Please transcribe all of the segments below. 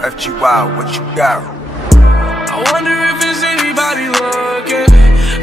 FGY, what you got? I wonder if it's anybody looking.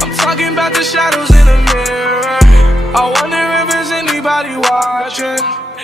I'm talking about the shadows in the mirror. I wonder if it's anybody watching.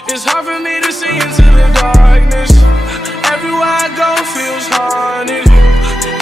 It's hard for me to see into the darkness. Everywhere I go feels haunted.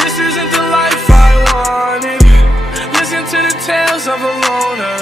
This isn't the life I wanted. Listen to the tales of a loner.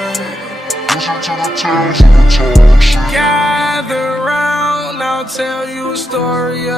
Listen to the tales of the toxic. Gather round, I'll tell you a story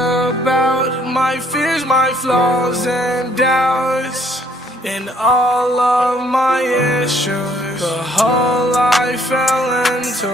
my fears, my flaws, and doubts. And all of my issues, the hole I fell into.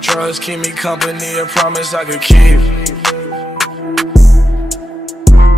Drugs keep me company, a promise I could keep.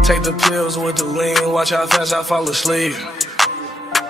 Take the pills with the lean, watch how fast I fall asleep.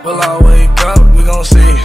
Will I wake up? We gon' see.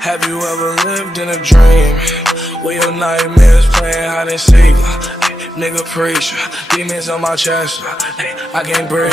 Have you ever lived in a dream? Where your nightmares playing hide and seek? Nigga preach, demons on my chest, I can't breathe.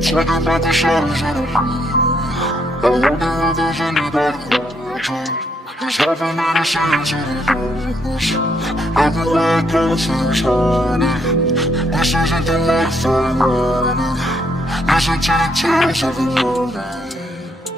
Talking about the shadows in the. It's hard for me to see into the darkness. Everywhere I go haunted. This isn't the life I wanted. Listen to the tales of the lonely.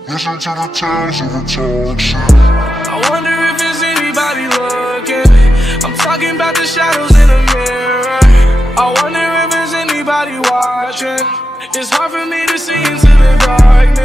Listen to the tales of the toxic. I wonder if it's anybody looking. I'm talking about the shadows in the mirror. I wonder if it's anybody watching. It's hard for me to see into the darkness.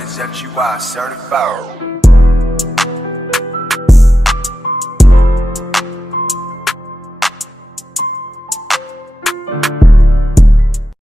Is FGY certified.